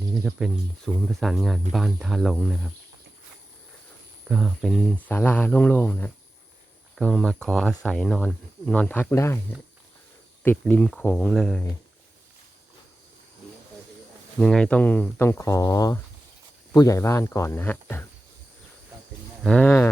นี่ก็จะเป็นศูนย์ประสานงานบ้านทาหลงนะครับ ก็เป็นศาลาโล่งๆนะ ก็มาขออาศัยนอนนอนพักได้นะติดริมโขงเลย ยังไงต้องต้องขอผู้ใหญ่บ้านก่อนนะฮะอ่า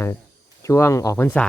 ช่วงออกพรรษา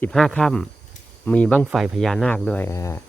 สิบห้าค่ำมีบั้งไฟพญานาคด้วยอ่าเ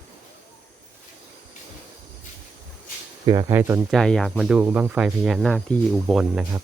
ผื่อใครสนใจอยากมาดูบั้งไฟพญานาคที่อุบลนะครับ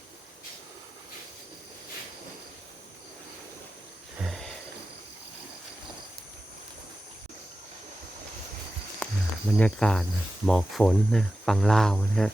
บรรยากาศหมอกฝนนะฝั่งลาวนะฮะ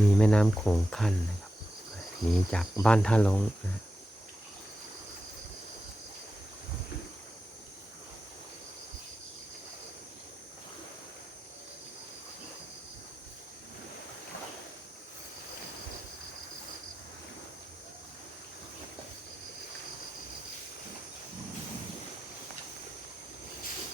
มีแม่น้ำโขงขั้นนะครับ นี่จากบ้านท่าลงนะ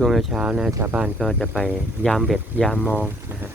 ช่วงเช้าๆนะชาวบ้านก็จะไปยามเบ็ดยามมองนะฮะ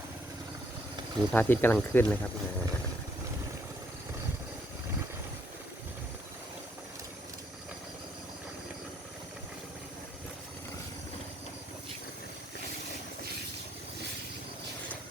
มีพระอาทิตย์กำลังขึ้นนะครับ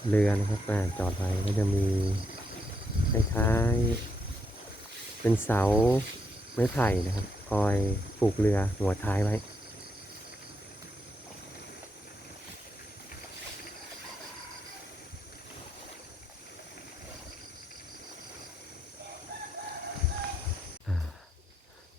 เรือนะครับอจอดไว้ก็จะมีคล้ายๆเป็นเสาไม้ไผ่นะครับ คอยผูกเรือหัวท้ายไว้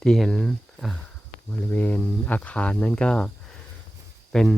ที่เห็นบริเวณอาคารนั้นก็เป็น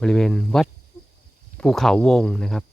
บริเวณวัดภูเขาวงนะครับ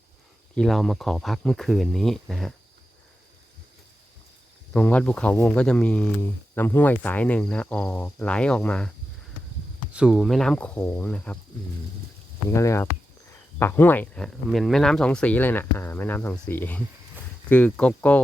ที่เรามาขอพักเมื่อคืนนี้นะฮะตรงวัดภูเขาวงก็จะมีลำห้วยสายหนึ่งนะออกไหลออกมา สู่แม่น้ำโขงนะครับอืมนี่ก็เรียกว่าปากห้วยนะฮะเป็นแม่น้ำสองสีเลยนะอ่าแม่น้ำสองสี คือโกโก้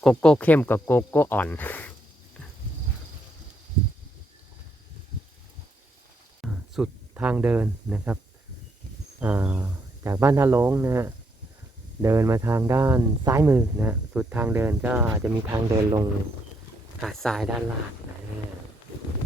โกโก้เข้มกับโกโก้อ่อน สุดทางเดินนะครับาจากบ้านท่าลงนะฮะเดินมาทางด้านซ้ายมือนะฮะสุดทางเดินก็จะมีทางเดินลงหาดทรายด้านล่างนะ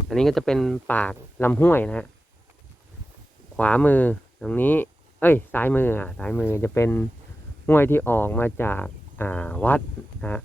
อันนี้ก็จะเป็นปากลำห้วยนะฮะขวามือตรงนี้ เอ้ยซ้ายมืออะซ้ายมือจะเป็นห้วยที่ออกมาจากอ่าวัดนะฮะ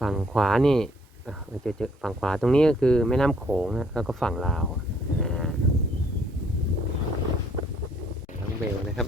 ฝั่งขวานี่เจะเจอฝั่งขวาตรงนี้ก็คือแม่น้ำโขงนะแล้วก็ฝั่งลาวอ่าน้อง เบลนะครับ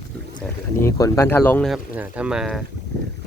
อันนี้คนบ้านท่าลงนะครับถ้ามา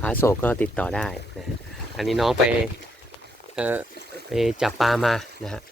ผาโศกก็ติดต่อได้นะอันนี้น้องไปไปจับปลามานะฮะ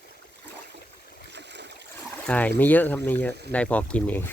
ใช่ไม่เยอะครับไม่เยอะได้พอกินเอง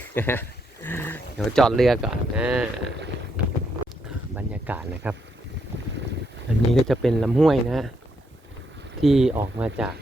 เดี๋ยวจอดเรือก่อนนะบรรยากาศนะครับ อันนี้ก็จะเป็นลำห้วยนะฮะที่ออกมาจาก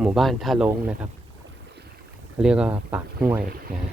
หมู่บ้านท่าลงนะครับเขาเรียกว่าปากห้วยนะ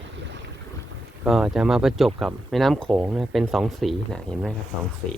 ก็จะมาประจบกับแม่น้ำโขงนะเป็นสองสีนะเห็นไหมครับสองสี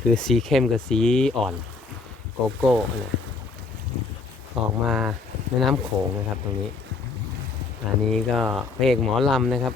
คือสีเข้มกับสีอ่อนโกโก้นะออกมาแม่น้ำโขงนะครับตรงนี้ อันนี้ก็พระเอกหมอลำนะครับ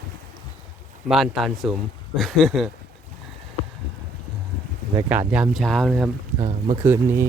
บ้านตาลสุมบรรยากาศยามเช้านะครับเมื่อคืนนี้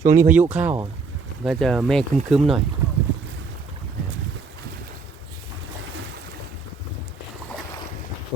ช่วงนี้พายุเข้า ก็จะเมฆคึ้มๆหน่อย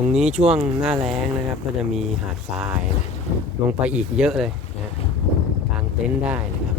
รงนี้ช่วงหน้าแล้งนะครับ ก็จะมีหาดทรายนะลงไปอีกเยอะเลยนะกางเต็นท์ได้นะครับ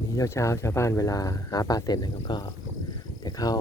นี่เช้าๆชาวบ้านเวลาหาปลาเสร็จนะครับก็จะเข้า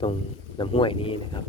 ตรงลำห้วยนี้นะครับ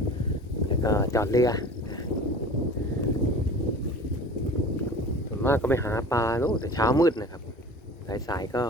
แล้วก็จอดเรือส่วน มากก็ไปหาปลาโอ้แต่เช้ามืดนะครับ สายๆก็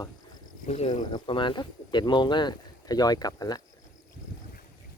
ไม่เชิงนะครับประมาณสักเจ็ดโมงก็ทยอยกลับกันละ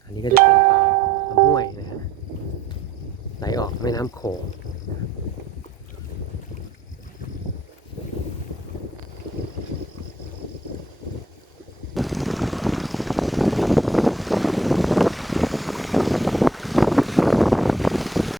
อันนี้ก็จะเป็นปลาลำห้วยนะฮะไหลออกแม่น้ำโขง